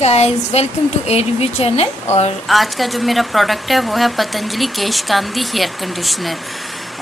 Guys welcome to a review channel और आज का जो मेरा प्रोडक्ट है, वो है पतंजलि केश कांदी हेयर कंडीशनर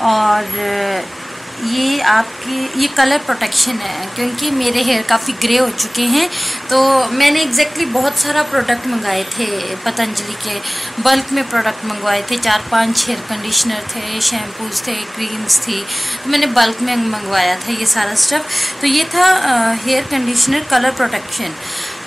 और ये आपकी, ये कलर प्रोटेक्शन है, क्योंकि मेरे हेयर काफ़ी ग्रे हो चुके हैं। तो मैंने एग्जैक्टली बहुत सारा प्रोडक्ट मंगाए थे पतंजलि के। बल्क में प्रोडक्ट मंगवाए थे, चार पाँच हेयर कंडीशनर थे शैम्पूज थे क्रीम्स थी। तो मैंने बल्क में मंगवाया था ये सारा स्टफ़ तो ये था hair conditioner colour protection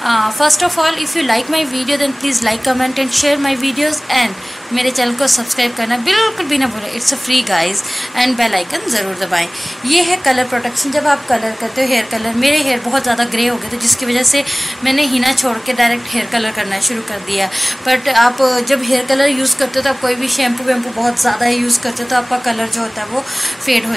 Uh, first of all if you like my video then please like comment and share my videos. And मेरे चैनल को सब्सक्राइब करना बिल्कुल भी ना भूलें। It's a free guys and bell icon ज़रूर दबाएँ। ये है कलर प्रोटेक्शन जब आप कलर करते हो हेयर कलर मेरे हेयर बहुत ज़्यादा ग्रे हो गए थे जिसकी वजह से मैंने हिना छोड़ के डायरेक्ट हेयर कलर करना शुरू कर दिया बट आप जब हेयर कलर यूज़ करते हो तो आप कोई भी शैम्पू वैम्पू बहुत ज़्यादा यूज़ करते हो तो आपका कलर जो होता है, वो फेड हो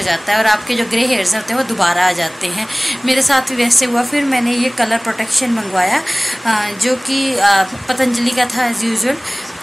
जाता है और आपके जो ग्रे हेयर्स होते हैं, वो दोबारा आ जाते हैं। मेरे साथ भी वैसे हुआ। फिर मैंने ये कलर प्रोटेक्शन मंगवाया जो कि पतंजलि का था एज़ यूजल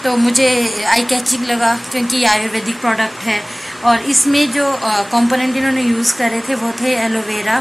तो मुझे आई कैचिंग लगा, क्योंकि ये आयुर्वेदिक प्रोडक्ट है। और इसमें जो कंपोनेंट इन्होंने यूज़ करे थे, वो थे aloe vera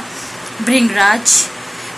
bhringraj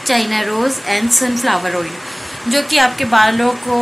china rose and sunflower oil जो कि आपके बालों को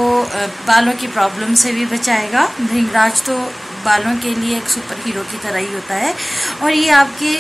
बालों की प्रॉब्लम से भी बचाएगा। भृंगराज तो बालों के लिए एक सुपर हीरो की तरह ही होता है। और ये आपके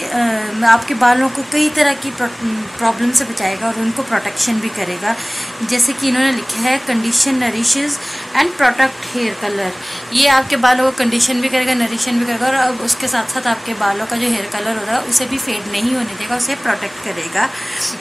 आपके बालों को कई तरह की प्रॉब्लम से बचाएगा और उनको प्रोटेक्शन भी करेगा। जैसे कि इन्होंने लिखा है condition nourishes and protect hair colour ये आपके बालों को कंडीशन भी करेगा नरिशन भी करेगा और अब उसके साथ साथ आपके बालों का जो हेयर कलर होगा, उसे भी फेड नहीं होने देगा, उसे प्रोटेक्ट करेगा।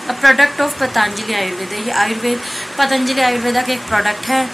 अब प्रोडक्ट ऑफ़ पतंजलि आयुर्वेद ये आयुर्वेद पतंजलि आयुर्वेदा का एक प्रोडक्ट है।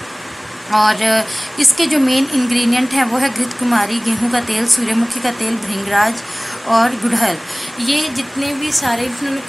और, इसके जो मेन इंग्रेडिएंट हैं, वो है घृत कुमारी गेहूँ का तेल, सूर्यमुखी का तेल, भृंगराज और गुड़हल ये जितने भी सारे इन्होंने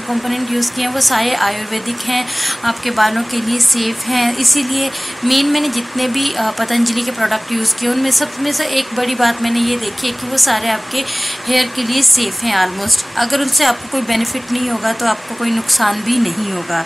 कंपोनेंट यूज़ किए हैं, वो सारे आयुर्वेदिक हैं, आपके बालों के लिए सेफ़ हैं. इसीलिए मेन मैंने जितने भी पतंजलि के प्रोडक्ट यूज़ किए, उनमें सब, में से एक बड़ी बात मैंने ये देखी है कि वो सारे आपके हेयर के लिए सेफ़ हैं आलमोस्ट अगर उनसे आपको कोई बेनिफिट नहीं होगा तो आपको कोई नुकसान भी नहीं होगा.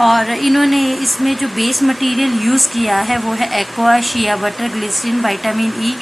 और इन्होंने इसमें जो बेस मटेरियल यूज़ किया है, वो है aqua shea butter glycerin vitamin E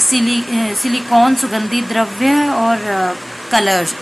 सिली सिलिकॉन सुगंधित द्रव्य और कलर्स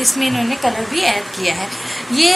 इसमें इन्होंने कलर भी ऐड किया है। ये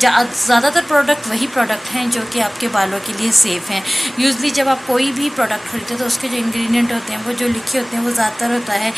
ज़्यादातर प्रोडक्ट वही प्रोडक्ट हैं जो कि आपके बालों के लिए सेफ़ हैं। यूजली जब आप कोई भी प्रोडक्ट खरीदते हो तो उसके जो इंग्रेडिएंट होते हैं, वो जो लिखे होते हैं, वो ज़्यादातर होता है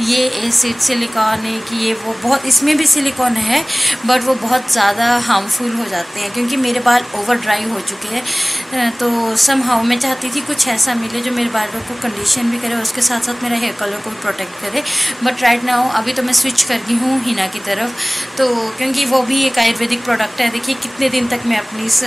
ये एसिड सिलिकॉन है कि ये वो बहुत, इसमें भी सिलिकॉन है बट वो बहुत ज़्यादा हार्मफुल हो जाते हैं, क्योंकि मेरे बाल ओवर ड्राई हो चुके हैं। तो सम हाउ मैं चाहती थी कुछ ऐसा मिले जो मेरे बालों को कंडीशन भी करे, उसके साथ साथ मेरा हेयर कलर को भी प्रोटेक्ट करे। बट राइट नाउ अभी तो मैं स्विच कर गई हूँ हिना की तरफ़। तो क्योंकि वो भी एक आयुर्वेदिक प्रोडक्ट है। देखिए, कितने दिन तक मैं अपनी इस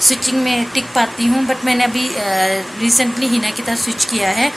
स्विचिंग में टिक पाती हूँ बट मैंने अभी रिसेंटली हिना की तरफ़ स्विच किया है।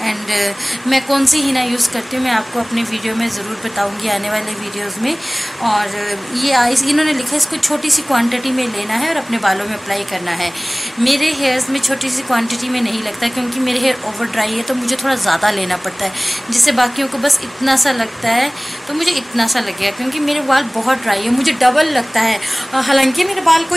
एंड uh, मैं कौन सी हीना यूज़ करती हूँ मैं आपको अपने वीडियो में ज़रूर बताऊँगी आने वाले वीडियोस में। और ये इस इन्होंने लिखा है इसको छोटी सी क्वांटिटी में लेना है और अपने बालों में अप्लाई करना है। मेरे हेयर्स में छोटी सी क्वांटिटी में नहीं लगता क्योंकि मेरे हेयर ओवर ड्राई है तो मुझे थोड़ा ज़्यादा लेना पड़ता है जिससे बाकियों को बस इतना सा लगता है तो मुझे इतना सा लगेगा क्योंकि मेरे बाल बहुत ड्राई है मुझे डबल लगता है। हालाँकि मेरे बाल को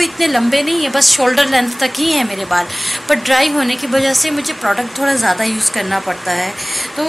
इतने लंबे नहीं है बस शोल्डर लेंथ तक ही है मेरे बाल पर ड्राई होने की वजह से मुझे प्रोडक्ट थोड़ा ज़्यादा यूज़ करना पड़ता पड़ता है। तो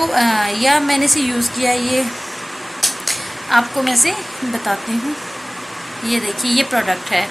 यह मैंने से यूज़ किया, ये आपको मैं से बताती हूँ। ये देखिए, ये प्रोडक्ट है।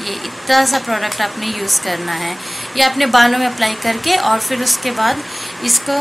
ये इतना सा प्रोडक्ट आपने यूज़ करना है। ये अपने बालों में अप्लाई करके और फिर उसके बाद इसको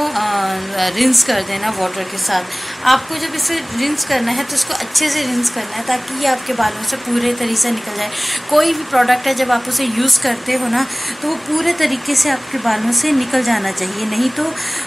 रिंस कर देना वाटर के साथ। आपको जब इसे रिंस करना है तो इसको अच्छे से रिंस करना है ताकि ये आपके बालों से पूरे तरीके से निकल जाए। कोई भी प्रोडक्ट है जब आप उसे यूज़ करते हो ना तो वो पूरे तरीके से आपके बालों से निकल जाना चाहिए। नहीं तो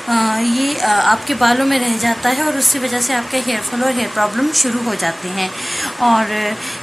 आ, ये आ, आपके बालों में रह जाता है और उसकी वजह से आपके हेयर फॉल और हेयर प्रॉब्लम शुरू हो जाते हैं। और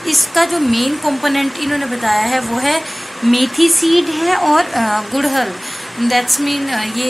इसका जो मेन कॉम्पोनेंट इन्होंने बताया है वो है मेथी सीड है और गुड़हल। दैट्स मीन ये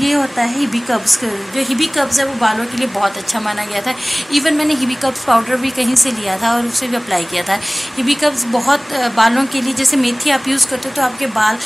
ये होता है हिबी कब्स जो हिबी कब्स है वो बालों के लिए बहुत अच्छा माना गया था। इवन मैंने हिबी कब्स पाउडर भी कहीं से लिया था और उसे भी अप्लाई किया था। हिबी कब्स बहुत बालों के लिए, जैसे मेथी आप यूज़ करते हो तो आपके बाल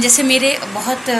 जैसे मेरे बहुत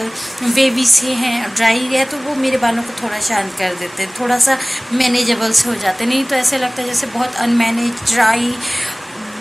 वेवी से हैं ड्राई है तो वो मेरे बालों को थोड़ा शांत कर देते थोड़ा सा मैनेजेबल से हो जाते नहीं तो ऐसे लगता है जैसे बहुत अनमैनेज ड्राई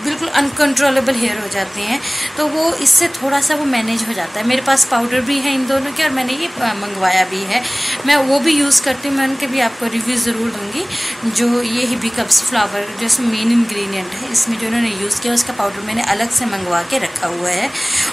बिल्कुल अनकंट्रोलेबल हेयर हो जाते हैं। तो वो इससे थोड़ा सा वो मैनेज हो जाता है। मेरे पास पाउडर भी है इन दोनों के और मैंने ये मंगवाया भी है। मैं वो भी यूज़ करती हूँ। मैं उनके भी आपको रिव्यू ज़रूर दूँगी। जो ये हिबी कप्स फ्लावर जो इसमें मेन इन्ग्रीडियंट है, इसमें जो उन्होंने यूज़ किया, उसका पाउडर मैंने अलग से मंगवा के रखा हुआ है।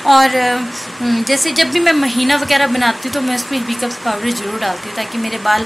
और जैसे जब भी मैं महीना वगैरह बनाती हूँ तो मैं उसमें हिबी कप्स पाउडर ज़रूर डालती हूँ, ताकि मेरे बाल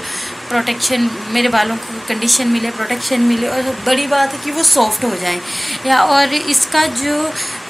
प्रोटेक्शन मेरे बालों को कंडीशन मिले प्रोटेक्शन मिले और बड़ी बात है कि वो सॉफ्ट हो जाए। या और इसका जो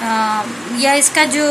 आ, या इसका जो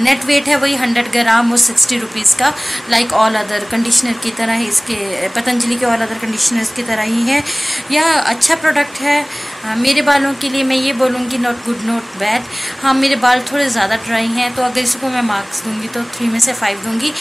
नेट वेट है वही हंड्रेड ग्राम और सिक्सटी रुपीज़ का लाइक ऑल अदर कंडीशनर की तरह ही इसके पतंजलि के ऑल अदर कंडीशनर्स की तरह ही है। यह अच्छा प्रोडक्ट है आ, मेरे बालों के लिए मैं ये बोलूँगी नॉट गुड नॉट बैड हाँ मेरे बाल थोड़े ज़्यादा ड्राई हैं तो अगर इसको मैं मार्क्स दूँगी तो थ्री में से फाइव दूँगी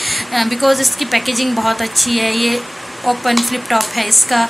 बिकॉज़ इसकी पैकेजिंग बहुत अच्छी है ये ओपन फ्लिप टॉप है इसका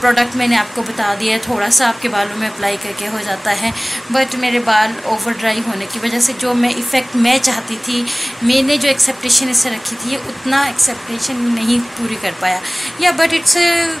प्रोडक्ट मैंने आपको बता दिया है, थोड़ा सा आपके बालों में अप्लाई करके हो जाता है। बट मेरे बाल ओवर ड्राई होने की वजह से जो मैं इफ़ेक्ट मैं चाहती थी, मैंने जो एक्सेप्टेशन इससे रखी थी उतना एक्सेप्टेशन नहीं पूरी कर पाया। Yeah but it's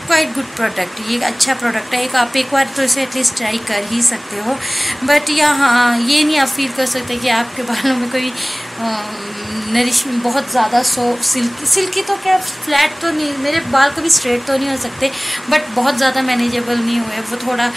quite good product ये अच्छा प्रोडक्ट है, एक आप एक बार तो इसे एटलीस्ट ट्राई कर ही सकते हो। बट या हाँ ये नहीं आप फील कर सकते कि आपके बालों में कोई नरिश बहुत ज़्यादा सो, सिल्की सिल्की तो क्या फ्लैट तो नहीं, मेरे बाल कभी स्ट्रेट तो नहीं हो सकते, बट बहुत ज़्यादा मैनेजेबल नहीं हुए, वो थोड़ा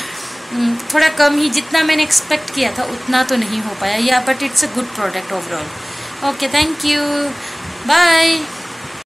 थोड़ा कम ही, जितना मैंने एक्सपेक्ट किया था, उतना तो नहीं हो पाया, yeah but it's a good product overall okay thank you bye